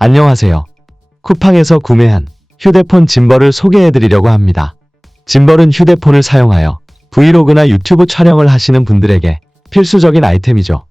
안녕하세요. 쿠팡에서 구매한 휴대폰 짐벌을 소개해드리려고 합니다. 짐벌은 휴대폰을 사용하여 브이로그나 유튜브 촬영을 하시는 분들에게 필수적인 아이템이죠.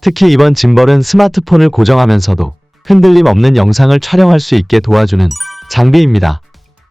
특히 이번 짐벌은 스마트폰을 고정하면서도 흔들림 없는 영상을 촬영할 수 있게 도와주는 장비입니다.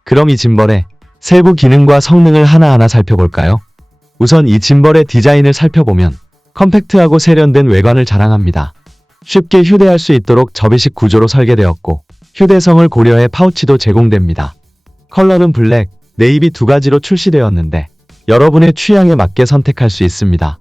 그럼 이 짐벌의 세부 기능과 성능을 하나하나 살펴볼까요? 우선 이 짐벌의 디자인을 살펴보면 컴팩트하고 세련된 외관을 자랑합니다. 쉽게 휴대할 수 있도록 접이식 구조로 설계되었고 휴대성을 고려해 파우치도 제공됩니다. 컬러는 블랙, 네이비 두 가지로 출시되었는데 여러분의 취향에 맞게 선택할 수 있습니다.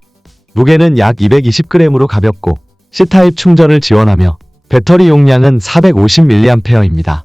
무게는 약 220g으로 가볍고 C타입 충전을 지원하며 배터리 용량은 450mAh입니다.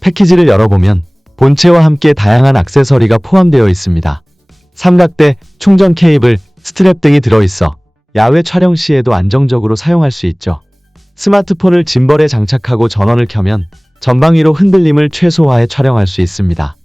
패키지를 열어보면 본체와 함께 다양한 액세서리가 포함되어 있습니다. 삼각대, 충전 케이블, 스트랩 등이 들어있어 야외 촬영 시에도 안정적으로 사용할 수 있죠. 스마트폰을 짐벌에 장착하고 전원을 켜면 전방위로 흔들림을 최소화해 촬영할 수 있습니다.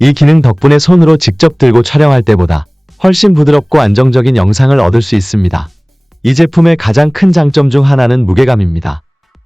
이 기능 덕분에 손으로 직접 들고 촬영할 때보다 훨씬 부드럽고 안정적인 영상을 얻을 수 있습니다. 이 제품의 가장 큰 장점 중 하나는 무게감입니다.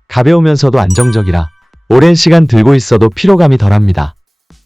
가벼우면서도 안정적이라 오랜 시간 들고 있어도 피로감이 덜합니다.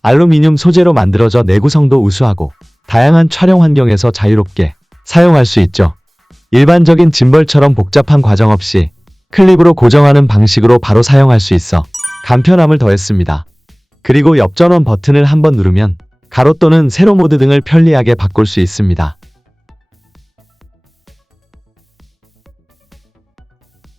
알루미늄 소재로 만들어져 내구성도 우수하고 다양한 촬영 환경에서 자유롭게 사용할 수 있죠. 일반적인 짐벌처럼 복잡한 과정 없이 클립으로 고정하는 방식으로 바로 사용할 수 있어 간편함을 더했습니다. 그리고 옆 전원 버튼을 한번 누르면 가로 또는 세로 모드 등을 편리하게 바꿀 수 있습니다.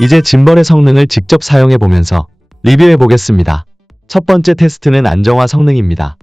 이제 짐벌의 성능을 직접 사용해 보면서 리뷰해 보겠습니다. 첫 번째 테스트는 안정화 성능입니다.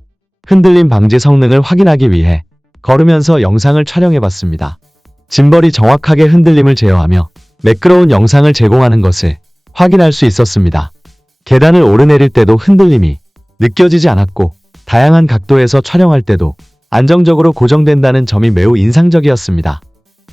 흔들림 방지 성능을 확인하기 위해 걸으면서 영상을 촬영해 봤습니다. 짐벌이 정확하게 흔들림을 제어하며 매끄러운 영상을 제공하는 것을 확인할 수 있었습니다. 계단을 오르내릴 때도 흔들림이 느껴지지 않았고 다양한 각도에서 촬영할 때도 안정적으로 고정된다는 점이 매우 인상적이었습니다.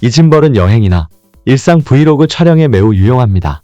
이 짐벌은 여행이나 일상 브이로그 촬영에 매우 유용합니다.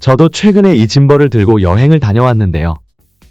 저도 최근에 이 짐벌을 들고 여행을 다녀왔는데요.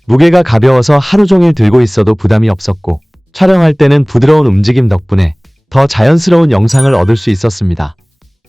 무게가 가벼워서 하루 종일 들고 있어도 부담이 없었고 촬영할 때는 부드러운 움직임 덕분에 더 자연스러운 영상을 얻을 수 있었습니다.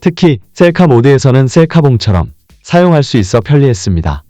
특히 셀카 모드에서는 셀카봉처럼 사용할 수 있어 편리했습니다.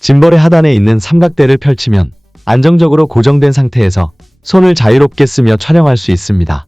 짐벌의 하단에 있는 삼각대를 펼치면 안정적으로 고정된 상태에서 손을 자유롭게 쓰며 촬영할 수 있습니다.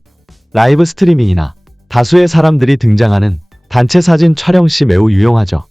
라이브 스트리밍이나 다수의 사람들이 등장하는 단체 사진 촬영 시 매우 유용하죠.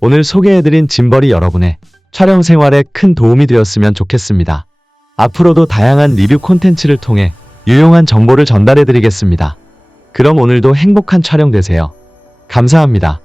오늘 소개해드린 짐벌이 여러분의 촬영 생활에 큰 도움이 되었으면 좋겠습니다. 앞으로도 다양한 리뷰 콘텐츠를 통해 유용한 정보를 전달해드리겠습니다. 그럼 오늘도 행복한 촬영 되세요. 감사합니다.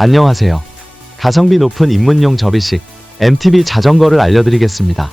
안녕하세요. 가성비 높은 입문용 접이식 MTB 자전거를 알려드리겠습니다.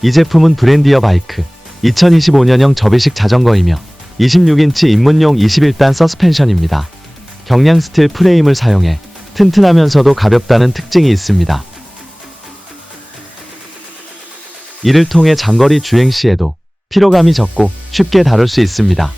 이 제품은 브랜디어 바이크 2025년형 접이식 자전거이며 26인치 입문용 21단 서스펜션입니다. 경량 스틸 프레임을 사용해 튼튼하면서도 가볍다는 특징이 있습니다. 이를 통해 장거리 주행 시에도 피로감이 적고 쉽게 다룰 수 있습니다.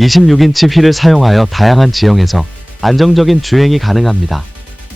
26인치 휠을 사용하여 다양한 지형에서 안정적인 주행이 가능합니다.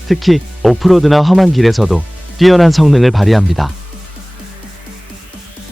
특히 오프로드나 험한 길에서도 뛰어난 성능을 발휘합니다.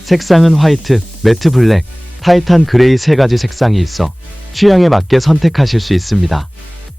색상은 화이트, 매트 블랙, 타이탄 그레이 세 가지 색상이 있어 취향에 맞게 선택하실 수 있습니다.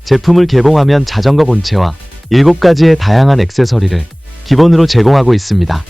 제품을 개봉하면 자전거 본체와 7가지의 다양한 액세서리를 기본으로 제공하고 있습니다.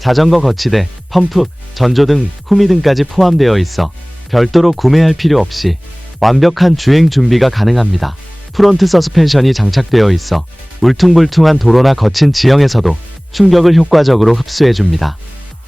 자전거 거치대, 펌프, 전조 등, 후미 등까지 포함되어 있어 별도로 구매할 필요 없이 완벽한 주행 준비가 가능합니다. 프론트 서스펜션이 장착되어 있어 울퉁불퉁한 도로나 거친 지형에서도 충격을 효과적으로 흡수해줍니다.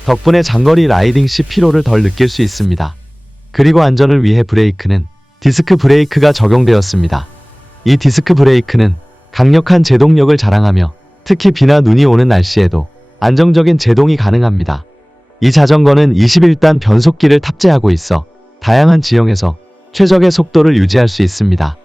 덕분에 장거리 라이딩 시 피로를 덜 느낄 수 있습니다. 그리고 안전을 위해 브레이크는 디스크 브레이크가 적용되었습니다. 이 디스크 브레이크는 강력한 제동력을 자랑하며 특히 비나 눈이 오는 날씨에도 안정적인 제동이 가능합니다. 이 자전거는 21단 변속기를 탑재하고 있어 다양한 지형에서 최적의 속도를 유지할 수 있습니다.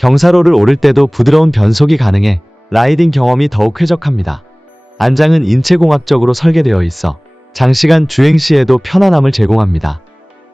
경사로를 오를 때도 부드러운 변속이 가능해 라이딩 경험이 더욱 쾌적합니다. 안장은 인체공학적으로 설계되어 있어 장시간 주행 시에도 편안함을 제공합니다.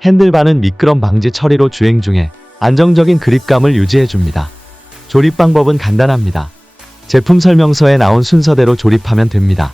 핸들바는 미끄럼 방지 처리로 주행 중에 안정적인 그립감을 유지해 줍니다. 조립 방법은 간단합니다. 제품 설명서에 나온 순서대로 조립하면 됩니다.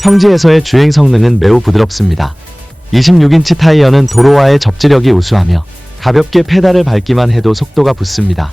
평지에서의 주행 성능은 매우 부드럽습니다. 26인치 타이어는 도로와의 접지력이 우수하며 가볍게 페달을 밟기만 해도 속도가 붙습니다.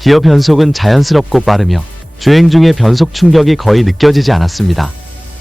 기어 변속은 자연스럽고 빠르며 주행 중에 변속 충격이 거의 느껴지지 않았습니다.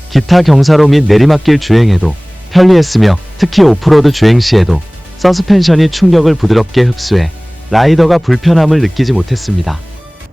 기타 경사로 및 내리막길 주행에도 편리했으며 특히 오프로드 주행 시에도 서스펜션이 충격을 부드럽게 흡수해 라이더가 불편함을 느끼지 못했습니다.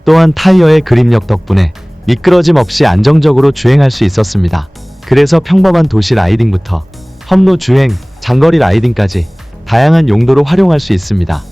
또한 타이어의 그립력 덕분에 미끄러짐 없이 안정적으로 주행할 수 있었습니다. 그래서 평범한 도시 라이딩부터 험로 주행, 장거리 라이딩까지 다양한 용도로 활용할 수 있습니다.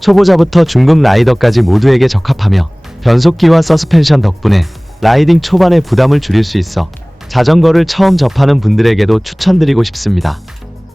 초보자부터 중급 라이더까지 모두에게 적합하며 변속기와 서스펜션 덕분에 라이딩 초반의 부담을 줄일 수 있어 자전거를 처음 접하는 분들에게도 추천드리고 싶습니다.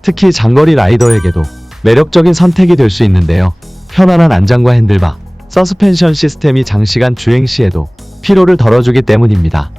특히 장거리 라이더에게도 매력적인 선택이 될 수 있는데요. 편안한 안장과 핸들바, 서스펜션 시스템이 장시간 주행 시에도 피로를 덜어주기 때문입니다.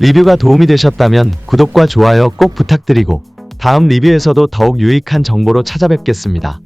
리뷰가 도움이 되셨다면 구독과 좋아요 꼭 부탁드리고 다음 리뷰에서도 더욱 유익한 정보로 찾아뵙겠습니다.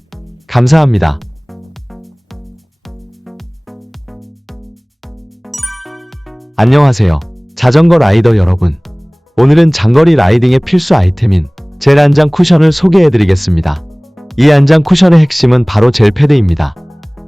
감사합니다. 안녕하세요. 자전거 라이더 여러분. 오늘은 장거리 라이딩의 필수 아이템인 젤 안장 쿠션을 소개해드리겠습니다. 이 안장 쿠션의 핵심은 바로 젤 패드입니다.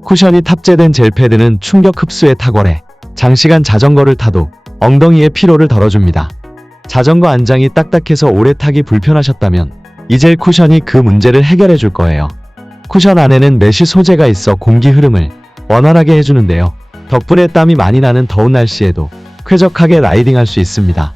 쿠션이 탑재된 젤 패드는 충격 흡수에 탁월해 장시간 자전거를 타도 엉덩이의 피로를 덜어줍니다. 자전거 안장이 딱딱해서 오래 타기 불편하셨다면 이젤 쿠션이 그 문제를 해결해 줄 거예요. 쿠션 안에는 메쉬 소재가 있어 공기 흐름을 원활하게 해주는데요. 덕분에 땀이 많이 나는 더운 날씨에도 쾌적하게 라이딩할 수 있습니다.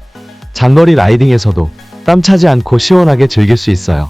장거리 라이딩에서도 땀 차지 않고 시원하게 즐길 수 있어요.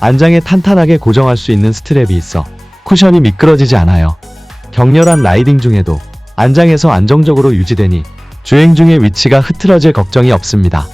안장에 탄탄하게 고정할 수 있는 스트랩이 있어 쿠션이 미끄러지지 않아요. 격렬한 라이딩 중에도 안장에서 안정적으로 유지되니 주행 중에 위치가 흐트러질 걱정이 없습니다.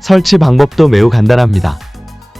설치 방법도 매우 간단합니다.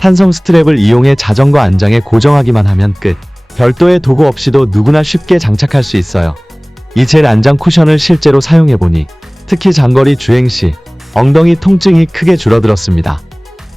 탄성 스트랩을 이용해 자전거 안장에 고정하기만 하면 끝. 별도의 도구 없이도 누구나 쉽게 장착할 수 있어요. 이 젤 안장 쿠션을 실제로 사용해보니 특히 장거리 주행 시 엉덩이 통증이 크게 줄어들었습니다.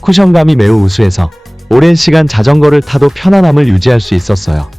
쿠션감이 매우 우수해서 오랜 시간 자전거를 타도 편안함을 유지할 수 있었어요.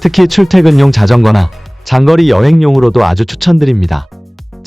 특히 출퇴근용 자전거나 장거리 여행용으로도 아주 추천드립니다.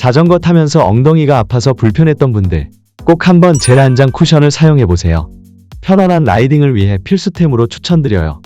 자전거 타면서 엉덩이가 아파서 불편했던 분들 꼭 한번 젤 안장 쿠션을 사용해 보세요. 편안한 라이딩을 위해 필수템으로 추천드려요.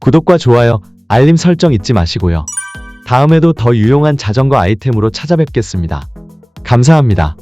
구독과 좋아요, 알림 설정 잊지 마시고요. 다음에도 더 유용한 자전거 아이템으로 찾아뵙겠습니다. 감사합니다.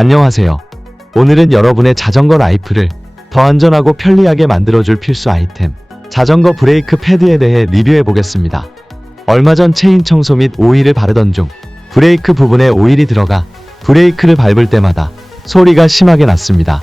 안녕하세요. 오늘은 여러분의 자전거 라이프를 더 안전하고 편리하게 만들어줄 필수 아이템, 자전거 브레이크 패드에 대해 리뷰해 보겠습니다. 얼마 전 체인 청소 및 오일을 바르던 중 브레이크 부분에 오일이 들어가 브레이크를 밟을 때마다 소리가 심하게 났습니다.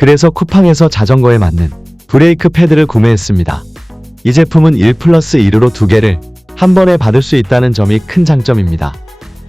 그래서 쿠팡에서 자전거에 맞는 브레이크 패드를 구매했습니다. 이 제품은 1 플러스 1으로 두 개를 한 번에 받을 수 있다는 점이 큰 장점입니다.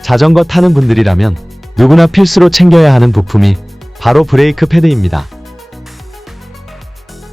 자전거 타는 분들이라면 누구나 필수로 챙겨야 하는 부품이 바로 브레이크 패드입니다.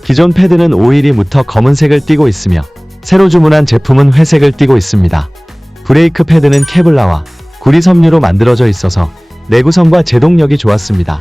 기존 패드는 오일이 묻어 검은색을 띠고 있으며 새로 주문한 제품은 회색을 띠고 있습니다. 브레이크 패드는 케블라와 구리 섬유로 만들어져 있어서 내구성과 제동력이 좋았습니다.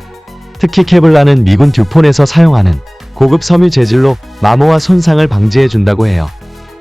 특히 케블라는 미군 듀폰에서 사용하는 고급 섬유 재질로 마모와 손상을 방지해 준다고 해요.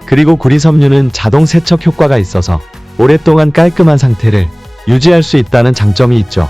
그리고 구리 섬유는 자동 세척 효과가 있어서 오랫동안 깔끔한 상태를 유지할 수 있다는 장점이 있죠.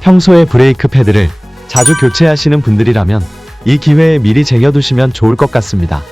평소에 브레이크 패드를 자주 교체하시는 분들이라면 이 기회에 미리 쟁여두시면 좋을 것 같습니다.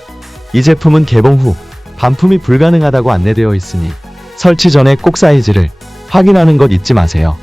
이 제품은 개봉 후 반품이 불가능하다고 안내되어 있으니 설치 전에 꼭 사이즈를 확인하는 것 잊지 마세요.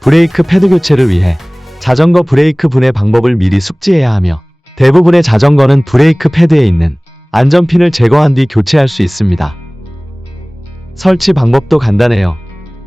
브레이크 패드 교체를 위해 자전거 브레이크 분해 방법을 미리 숙지해야 하며 대부분의 자전거는 브레이크 패드에 있는 안전핀을 제거한 뒤 교체할 수 있습니다. 설치 방법도 간단해요.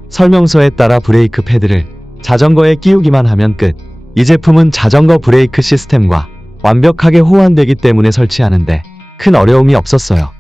설명서에 따라 브레이크 패드를 자전거에 끼우기만 하면 끝. 이 제품은 자전거 브레이크 시스템과 완벽하게 호환되기 때문에 설치하는데 큰 어려움이 없었어요.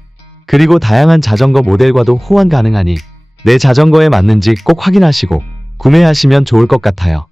그리고 다양한 자전거 모델과도 호환 가능하니 내 자전거에 맞는지 꼭 확인하시고 구매하시면 좋을 것 같아요.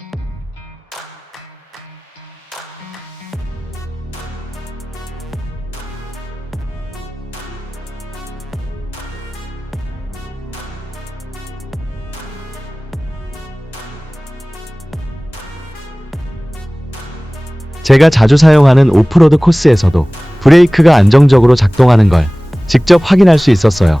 제가 자주 사용하는 오프로드 코스에서도 브레이크가 안정적으로 작동하는 걸 직접 확인할 수 있었어요.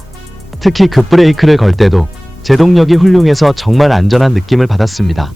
특히 급브레이크를 걸 때도 제동력이 훌륭해서 정말 안전한 느낌을 받았습니다.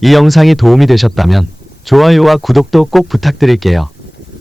이 영상이 도움이 되셨다면 좋아요와 구독도 꼭 부탁드릴게요.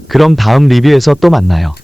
그럼 다음 리뷰에서 또 만나요.